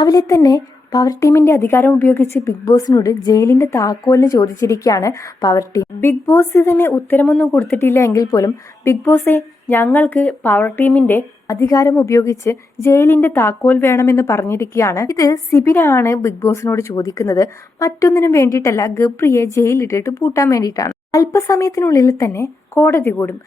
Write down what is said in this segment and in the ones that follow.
രാവിലെ തന്നെ പവർ ടീമിന്റെ അധികാരം ഉപയോഗിച്ച് ബിഗ് ബോസിനോട് ജയിലിന്റെ താക്കോലിന് ചോദിച്ചിരിക്കുകയാണ് പവർ ടീം ബിഗ് ബോസ് ഇതിന് ഉത്തരമൊന്നും കൊടുത്തിട്ടില്ല എങ്കിൽ പോലും ബിഗ് ബോസെ ഞങ്ങൾക്ക് പവർ ടീമിന്റെ അധികാരം ഉപയോഗിച്ച് ജയിലിന്റെ താക്കോൽ വേണമെന്ന് പറഞ്ഞിരിക്കുകയാണ്. ഇത് സിബിനാണ് ബിഗ് ബോസിനോട് ചോദിക്കുന്നത്. മറ്റൊന്നിനും വേണ്ടിയിട്ടല്ല ഗബ്രിയെ ജയിലിട്ടിട്ട് പൂട്ടാൻ വേണ്ടിയിട്ടാണ്. അല്പസമയത്തിനുള്ളിൽ തന്നെ കോടതി കൂടും.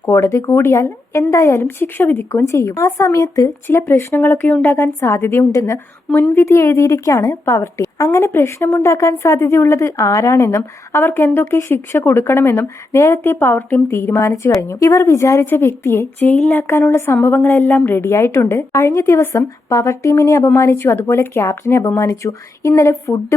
കോടതി കൂടിയാൽ എന്തായാലും ശിക്ഷ വിധിക്കുകയും ചെയ്യും. ആ സമയത്ത് ചില പ്രശ്നങ്ങളൊക്കെ ഉണ്ടാകാൻ സാധ്യതയുണ്ടെന്ന് മുൻവിധി എഴുതിയിരിക്കുകയാണ് പവർ ടീം അങ്ങനെ പ്രശ്നമുണ്ടാക്കാൻ സാധ്യതയുള്ളത് ആരാണെന്നും അവർക്ക് എന്തൊക്കെ ശിക്ഷ കൊടുക്കണമെന്നും നേരത്തെ പവർ ടീം തീരുമാനിച്ചു കഴിഞ്ഞു. ഇവർ വിചാരിച്ച വ്യക്തിയെ ജയിലിലാക്കാനുള്ള സംഭവങ്ങളെല്ലാം റെഡിയായിട്ടുണ്ട്. കഴിഞ്ഞ ദിവസം പവർ ടീമിനെ അപമാനിച്ചു അതുപോലെ ക്യാപ്റ്റനെ അപമാനിച്ചു ഇന്നലെ ഫുഡ്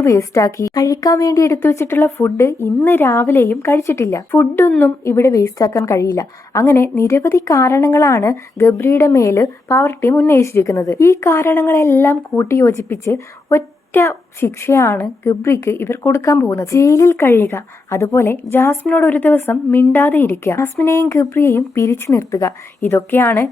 വേസ്റ്റാക്കി. കഴിക്കാൻ വേണ്ടി എടുത്തു വെച്ചിട്ടുള്ള ഫുഡ് ഇന്ന് രാവിലെയും കഴിച്ചിട്ടില്ല. ഫുഡൊന്നും ഇവിടെ വേസ്റ്റാക്കാൻ കഴിയില്ല. അങ്ങനെ നിരവധി കാരണങ്ങളാണ് ഗബ്രിയുടെ മേൽ പവർ ടീം ഉന്നയിച്ചിരിക്കുന്നത്. ഈ കാരണങ്ങളെല്ലാം കൂട്ടിയോജിപ്പിച്ച് ഒറ്റ ശിക്ഷയാണ് ഗബ്രിക്ക് ഇവർ കൊടുക്കാൻ പോകുന്നത്. ജയിലിൽ കഴിയുക അതുപോലെ ജാസ്മിനോട് ഒരു ദിവസം മിണ്ടാതെ ഇരിക്കുക ജാസ്മിനെയും ഗബ്രിയെയും പിരിച്ചു നിർത്തുക ഇതൊക്കെയാണ്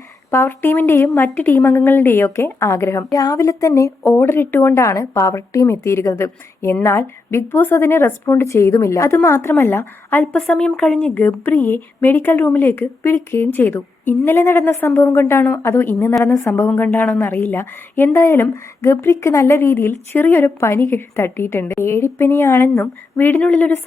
പവർ ടീമിന്റെയും മറ്റ് ടീം അംഗങ്ങളുടെയും ഒക്കെ ആഗ്രഹം. രാവിലെ തന്നെ ഓർഡർ ഇട്ടുകൊണ്ടാണ് പവർ ടീം എത്തിയിരിക്കുന്നത്. എന്നാൽ ബിഗ് ബോസ് അതിനെ റെസ്പോണ്ട് ചെയ്തുമില്ല. അതുമാത്രമല്ല അല്പസമയം കഴിഞ്ഞ് ഗബ്രിയെ മെഡിക്കൽ റൂമിലേക്ക് വിളിക്കുകയും ചെയ്തു. ഇന്നലെ നടന്ന സംഭവം കൊണ്ടാണോ അതോ ഇന്ന് നടന്ന സംഭവം കൊണ്ടാണോ എന്നറിയില്ല. എന്തായാലും ഗബ്രിക്ക് നല്ല രീതിയിൽ ചെറിയൊരു പനി തട്ടിയിട്ടുണ്ട്. ഏടിപ്പനിയാണെന്നും വീടിനുള്ളിൽ ഒരു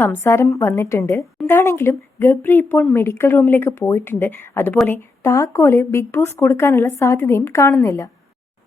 സംസാരം വന്നിട്ടുണ്ട്. എന്താണെങ്കിലും ഗബ്രി ഇപ്പോൾ മെഡിക്കൽ റൂമിലേക്ക് പോയിട്ടുണ്ട്. അതുപോലെ താക്കോൽ ബിഗ് ബോസ് കൊടുക്കാനുള്ള സാധ്യതയും കാണുന്നില്ല.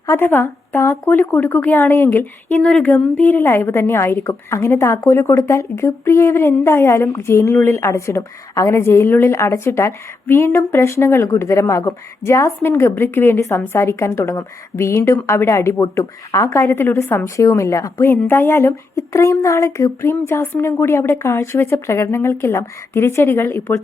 അഥവാ താക്കോൽ കൊടുക്കുകയാണ് എങ്കിൽ ഇന്നൊരു ഗംഭീര ലൈവ് തന്നെ ആയിരിക്കും. അങ്ങനെ താക്കോൽ കൊടുത്താൽ ഗബ്രിയേവർ എന്തായാലും ജയിലിനുള്ളിൽ അടച്ചിടും. അങ്ങനെ ജയിലിനുള്ളിൽ അടച്ചിട്ടാൽ വീണ്ടും പ്രശ്നങ്ങൾ ഗുരുതരമാകും. ജാസ്മിൻ ഗബ്രിക്ക് വേണ്ടി സംസാരിക്കാൻ തുടങ്ങും. വീണ്ടും അവിടെ അടിപൊട്ടും ആ കാര്യത്തിൽ ഒരു സംശയവുമില്ല. അപ്പോൾ എന്തായാലും ഇത്രയും നാളെ ഗബ്രിയും ജാസ്മിനും കൂടി അവിടെ കാഴ്ചവെച്ച പ്രകടനങ്ങൾക്കെല്ലാം തിരിച്ചടികൾ ഇപ്പോൾ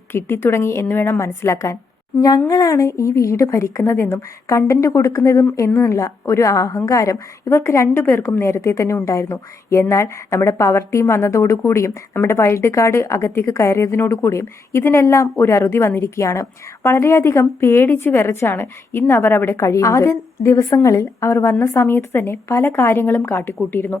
കിട്ടിത്തുടങ്ങി എന്ന് വേണം മനസ്സിലാക്കാൻ. ഞങ്ങളാണ് ഈ വീട് ഭരിക്കുന്നതെന്നും കണ്ടന്റ് കൊടുക്കുന്നതും എന്നുള്ള ഒരു അഹങ്കാരം ഇവർക്ക് രണ്ടുപേർക്കും നേരത്തെ തന്നെ ഉണ്ടായിരുന്നു. എന്നാൽ നമ്മുടെ പവർ ടീം വന്നതോടുകൂടിയും നമ്മുടെ വൈൽഡ് കാർഡ് അകത്തേക്ക് കയറിയതിനോടുകൂടിയും ഇതിനെല്ലാം ഒരു അറുതി വന്നിരിക്കുകയാണ്. വളരെയധികം പേടിച്ച് വിറച്ചാണ് ഇന്ന് അവർ അവിടെ കഴിയുന്നത്. ആദ്യ ദിവസങ്ങളിൽ അവർ വന്ന സമയത്ത് തന്നെ പല കാര്യങ്ങളും കാട്ടിക്കൂട്ടിയിരുന്നു.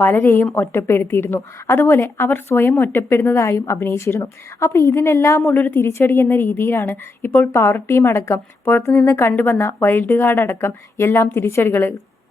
പലരെയും ഒറ്റപ്പെടുത്തിയിരുന്നു. അതുപോലെ അവർ സ്വയം ഒറ്റപ്പെടുന്നതായും അഭിനയിച്ചിരുന്നു. അപ്പോൾ ഇതിനെല്ലാം ഉള്ളൊരു തിരിച്ചടി എന്ന രീതിയിലാണ് ഇപ്പോൾ പവർ ടീം അടക്കം പുറത്തുനിന്ന് കണ്ടുവന്ന വൈൽഡ് കാർഡ് അടക്കം എല്ലാം തിരിച്ചടികൾ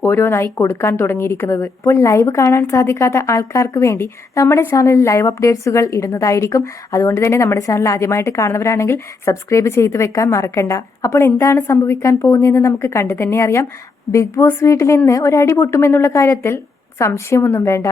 ഓരോന്നായി കൊടുക്കാൻ തുടങ്ങിയിരിക്കുന്നത്. ഇപ്പോൾ ലൈവ് കാണാൻ സാധിക്കാത്ത ആൾക്കാർക്ക് വേണ്ടി നമ്മുടെ ചാനലിൽ ലൈവ് അപ്ഡേറ്റ്സുകൾ ഇടുന്നതായിരിക്കും. അതുകൊണ്ട് തന്നെ നമ്മുടെ ചാനൽ ആദ്യമായിട്ട് കാണുന്നവരാണെങ്കിൽ സബ്സ്ക്രൈബ് ചെയ്ത് വെക്കാൻ മറക്കണ്ട. അപ്പോൾ എന്താണ് സംഭവിക്കാൻ പോകുന്നതെന്ന് നമുക്ക് കണ്ടു തന്നെ അറിയാം. ബിഗ് ബോസ് വീട്ടിൽ നിന്ന് ഒരടി പൊട്ടുമെന്നുള്ള കാര്യത്തിൽ സംശയമൊന്നും വേണ്ട.